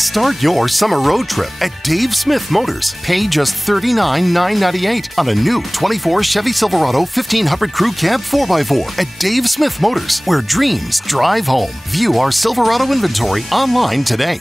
Start your summer road trip at Dave Smith Motors. Pay just $39,998 on a new 24 Chevy Silverado 1500 Crew Cab 4x4 at Dave Smith Motors, where dreams drive home. View our Silverado inventory online today.